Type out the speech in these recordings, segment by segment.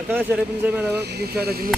Arkadaşlar hepinize merhaba. Bugünkü aracımız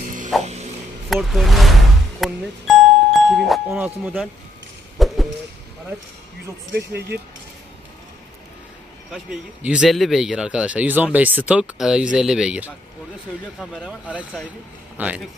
Ford Tourneo Connect 2016 model. Ee, araç 135 beygir. Kaç beygir? 150 beygir arkadaşlar. 115 stok, e, 150 beygir. Bak orada söylüyor kameraman araç sahibi. Aynen.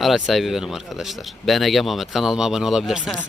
Araç sahibi benim arkadaşlar. BNG Muhammed. Kanalıma abone olabilirsiniz.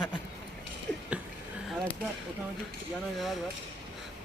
Araçta otomatik yan aynalar var.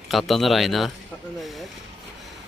Katlanır ayna. Katlanan aynalar.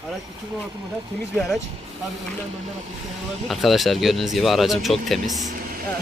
Araç 2016 model temiz bir araç. Abi önden önden bakın olabilir. Arkadaşlar gördüğünüz gibi aracım çok temiz.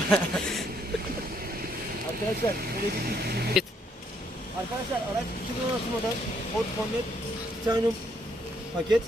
Arkadaşlar şöyle bir Git. Arkadaşlar araç 2016 model Ford Connect Titanium paket.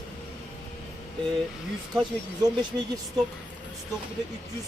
Ee, 100 kaç beygir? 115 beygir stok. Stok bir de 300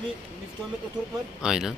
320 Nm tork var. Aynen.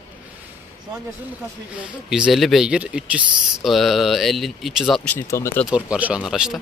Şu an yazılım mı kaç beygir oldu? 150 beygir, 350 360 Nm tork var şu an araçta.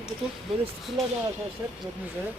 Böyle stickerlar da var arkadaşlar gördüğünüz üzere.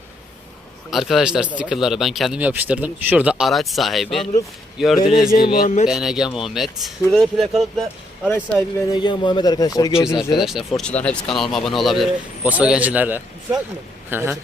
Arkadaşlar da stickerları ben kendim yapıştırdım. Şurada araç sahibi. Sunroof. Gördüğünüz BNG gibi Muhammed. BNG Muhammed. Şurada da plakalıkla araç sahibi BNG Muhammed arkadaşlar Fordçuyuz gördüğünüz üzere. arkadaşlar. Fordçuların hepsi kanalıma abone olabilir. Ee, Volkswagen'ciler de. Müsait mi? Hı.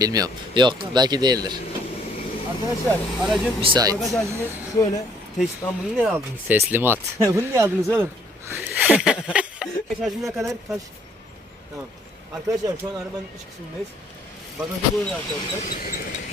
Bilmiyorum. Yok belki değildir. Arkadaşlar aracın Müsait. bagaj hacmi şöyle. Test lan bunu niye aldınız? Teslimat. bunu niye aldınız oğlum? bagaj hacmi ne kadar? Kaç? Tamam. Arkadaşlar şu an arabanın iç kısmındayız. Bagajı böyle arkadaşlar.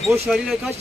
Boş haliyle kaç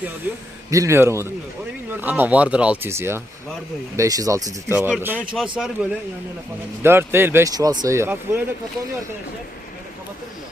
şey alıyor? Bilmiyorum onu. Bilmiyorum. Onu bilmiyorum ama, Ama vardır 600 ya. vardır ya. 500-600 litre 3-4 vardır. tane çuval sarı böyle yan yana falan. 4 değil 5 çuval sığıyor. Bak buraya da kapanıyor arkadaşlar. Şöyle kapatırım ya.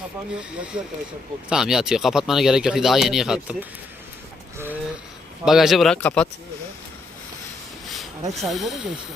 Kapanıyor, yatıyor arkadaşlar koltuk. Tamam yatıyor. Kapatmana gerek yok. Daha yeni yıkattım. Hepsi. Bagajı bırak kapat. Araç sahibi olunca işte.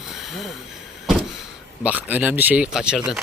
Bak önemli şeyi kaçırdın.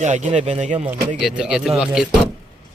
Ya yine BNG Muhammed'e Getir getir bak getir.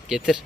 Getir.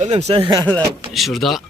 Oğlum sen Allah. Şurada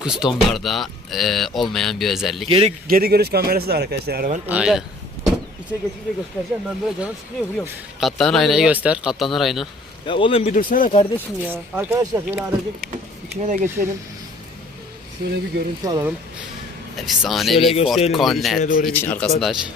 kustomlarda e, olmayan bir özellik. Geri, geri görüş kamerası da arkadaşlar arabanın. Onu da Aynen. içe geçince göstereceğim. Ben böyle canım sıkılıyor vuruyorum. Katlanır aynayı göster. Katlanır ayna. Ya oğlum bir dursana kardeşim ya. Arkadaşlar şöyle aracın içine de geçelim. Şöyle bir görüntü alalım. Efsane Şöyle bir Ford gösterelim, içine Cornet. doğru bir İçin git arkasını da bak. aç.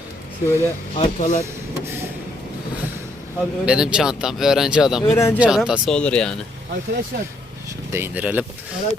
Şöyle arkalar. Abi öğrenci- Benim çantam öğrenci adamın Öğrenci adam. çantası olur yani. Arkadaşlar Şunu da indirelim. araç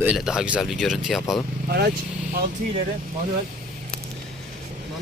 Böyle daha güzel bir görüntü yapalım. araç 6 ileri manuel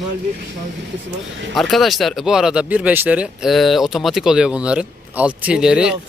manuel bir şarj ünitesi var. Arkadaşlar bu arada 1.5'leri e, otomatik oluyor bunların. 6 ileri 6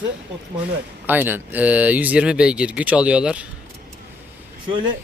manuel. aynen e, 120 beygir güç alıyorlar. Şöyle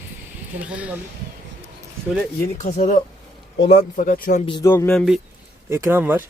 telefonunu alayım. Şöyle yeni kasada olan fakat şu an bizde olmayan bir ekran var.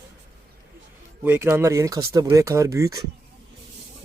Bu ekranlar yeni kasada buraya kadar büyük.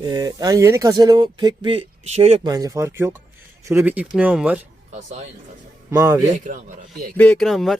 Ee, yani yeni kasayla pek bir şey yok bence fark yok. Şöyle bir ip neon var. Kasa aynı kasa. Mavi. ekran var abi. Bir ekran. Bir ekran var.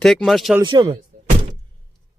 Tek marş çalışıyor mu?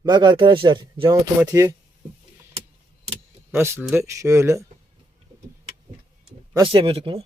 Bak arkadaşlar cam otomatiği nasıldı? Şöyle. Nasıl yapıyorduk bunu?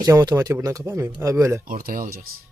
Neyi? Cam otomatiği buradan kapanmıyor mu? Ha böyle. Ortaya alacağız.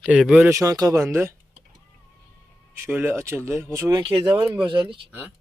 İşte böyle şu an kapandı. Şöyle açıldı. Volkswagen Cade'de var mı bu özellik? Ha?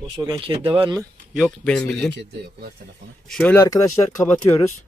Volkswagen Cade'de var mı? Yok benim bildiğim. Kedide yok. Ver telefonu. Şöyle arkadaşlar kapatıyoruz.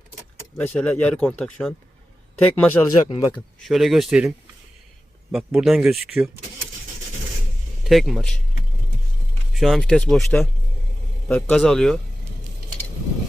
Mesela yarı kontak şu an. Tek marş alacak mı? Bakın. Şöyle göstereyim. Bak buradan gözüküyor. Tek marş. Şu an vites boşta. Bak gaz alıyor.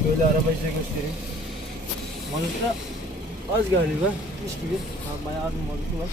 Şöyle arabayı size göstereyim. Mazota az galiba. Hiç gibi. Bayağı az bir mazotu var.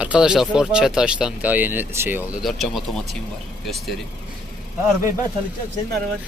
Arkadaşlar Ford. Çetaş'tan daha yeni şey oldu. 4 cam otomatiğim var. Göstereyim. Ha, arabayı ben tanıtacağım. Senin araban.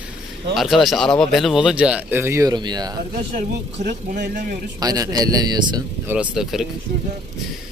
Tamam. Arkadaşlar araba benim olunca övüyorum ya. Arkadaşlar bu kırık. Bunu ellemiyoruz. Burası Aynen da- ellemiyorsun. Orası da kırık. Ee, şurada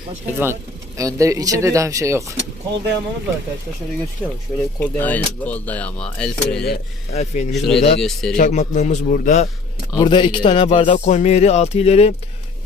başka var? önde içinde bir- daha bir şey yok. Kol dayamamız var arkadaşlar. Şöyle gözüküyor mu? Şöyle kol dayamamız Aynen var. kol dayama, el freni. el frenimiz Şurayı da burada. göstereyim. Çakmaklığımız burada. Burada Altı iki tane bardak koyma yeri. Altı ileri.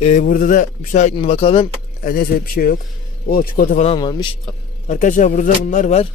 Ee, burada da müsait mi bakalım. E, neyse bir şey yok. O çikolata falan varmış. Arkadaşlar burada bunlar var.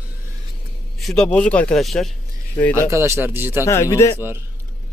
Şu da bozuk arkadaşlar. Şurayı da Arkadaşlar dijital Ha, bir de- var.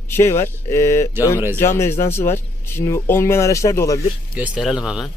şey var. E, Cam ön- rezidans. cam rezidansı var. Şimdi olmayan araçlar da olabilir. Gösterelim hemen.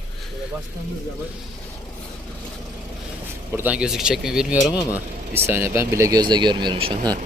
Buradan gözükecek mi bilmiyorum ama bir saniye ben bile gözle görmüyorum şu an. Ha.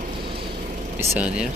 Bir saniye.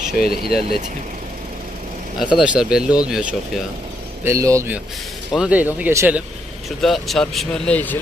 Şöyle ilerleteyim. Arkadaşlar belli olmuyor çok ya. Belli olmuyor. Onu değil onu geçelim. Şurada çarpışma önleyici,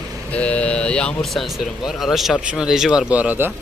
yağmur sensörüm var. Araç çarpışma önleyici var bu arada.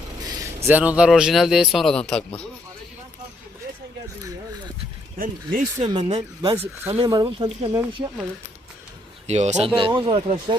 Xenonlar orijinal değil sonradan takma. Sen ne istiyorsun benden? Ben sen benim arabamı tanıdırken ben bir şey yapmadım. Yo sen de var arkadaşlar.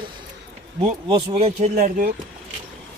Bu Volkswagen kedilerde yok.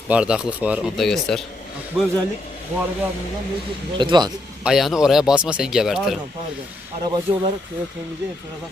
bardaklık var onu da göster. Bak bu özellik bir Rıdvan ayağını oraya basma seni gebertirim. Pardon pardon. Arabacı olarak şöyle temizliğe yapacaksınız.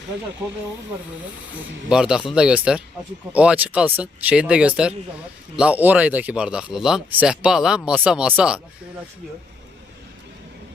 Arkadaşlar kol var böyle. Bardaklığını da göster. Açık kapalı. O açık kalsın. Şeyini de göster. Bardaklarımız da var. Şöyle La oraydaki bardaklı lan. Sehpa lan masa masa. Bak böyle açılıyor.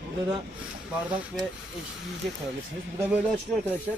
Burada da bardak ve eşli yiyecek koyabilirsiniz. Bu da böyle açılıyor arkadaşlar.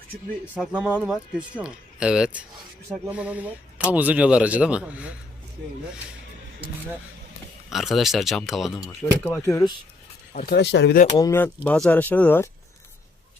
Küçük bir saklama alanı var. Gözüküyor mu? Evet. Küçük bir saklama alanı var. Tam uzun yol aracı değil mi? Şöyle. Şimdi Arkadaşlar cam tavanım var. Şöyle kapatıyoruz. Arkadaşlar bir de olmayan bazı araçlarda da var.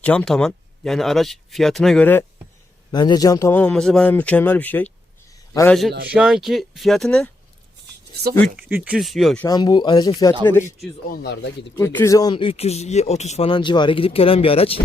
Cam tavan. Yani araç fiyatına göre bence cam tavan olması bana mükemmel bir şey. Aracın şu anki fiyatı ne? Sıfır. 3, 300 yok şu an bu aracın fiyatı nedir? 310'larda gidip 310 330 falan civarı gidip gelen bir araç.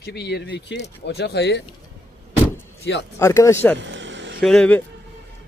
2022 Ocak ayı fiyat. Arkadaşlar şöyle bir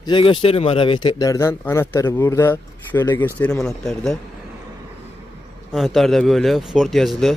size göstereyim arabayı tekrardan. Anahtarı burada. Şöyle göstereyim anahtarı da. Anahtar da böyle Ford yazılı.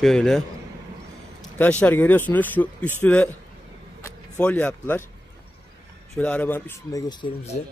Şöyle. Arkadaşlar görüyorsunuz şu üstü de folyo yaptılar. Şöyle arabanın üstünde göstereyim size.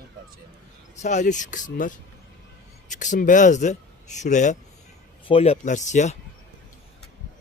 Sadece şu kısımlar. Şu kısım beyazdı. Şuraya. Folyo yaptılar siyah.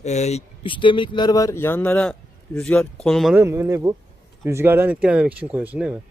Ee, üst demirlikler var. Yanlara rüzgar konumalı mı? Ne bu? Rüzgardan etkilenmemek için koyuyorsun değil mi?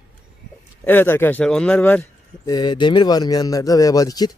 Evet arkadaşlar onlar var. Ee, demir var mı yanlarda veya body kit?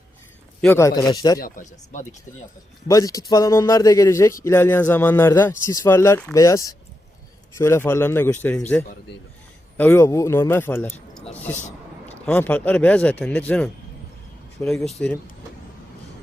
Yok arkadaşlar. Yapacağız. Body kitini yapacağız. Body kit falan onlar da gelecek ilerleyen zamanlarda. Sis farlar beyaz. Şöyle farlarını da göstereyim size. Var değil Ya yok bu normal farlar. o. Bunlar Sis. Tamam parklar beyaz zaten ne canım. Şöyle göstereyim.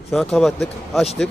Şu an kapattık, açtık.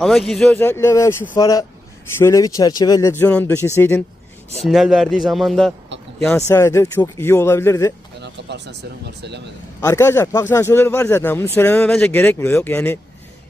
Ama gizli özellikle veya şu fara şöyle bir çerçeve led xenon döşeseydin sinyal verdiği zaman da yansaydı çok iyi olabilirdi. Ben arka park sensörüm var söylemedim. Arkadaşlar park sensörleri var zaten. Bunu söylememe bence gerek bile yok. Yani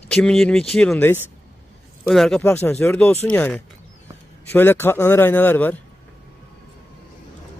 2022 yılındayız. Ön arka park sensörü de olsun yani. Şöyle katlanır aynalar var.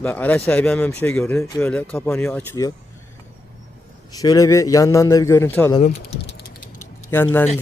Bak araç sahibi hemen bir şey gördü. Şöyle kapanıyor, açılıyor. Şöyle bir yandan da bir görüntü alalım. Yandan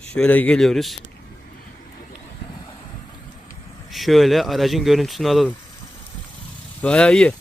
Şöyle geliyoruz. Şöyle aracın görüntüsünü alalım. Bayağı iyi.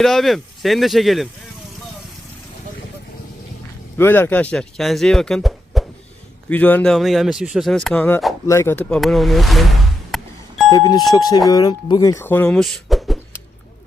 Bir abim seni de çekelim. Böyle arkadaşlar kendinize iyi bakın. Videoların devamına gelmesi istiyorsanız kanala like atıp abone olmayı unutmayın. Hepinizi çok seviyorum. Bugünkü konuğumuz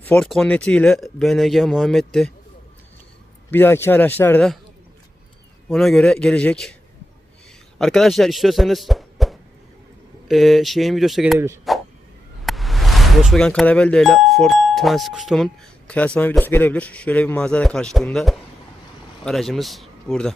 Ford Cornet'i ile BNG Muhammed'di. Bir dahaki araçlar da ona göre gelecek. Arkadaşlar istiyorsanız eee şeyin videosu gelebilir. Volkswagen Caravelle ile Ford Transit Custom'un kıyaslama videosu gelebilir. Şöyle bir manzara karşılığında aracımız burada.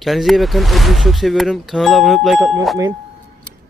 Kendinize iyi bakın. Hepinizi çok seviyorum. Kanala abone olup like atmayı unutmayın.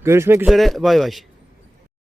Görüşmek üzere. Bay bay.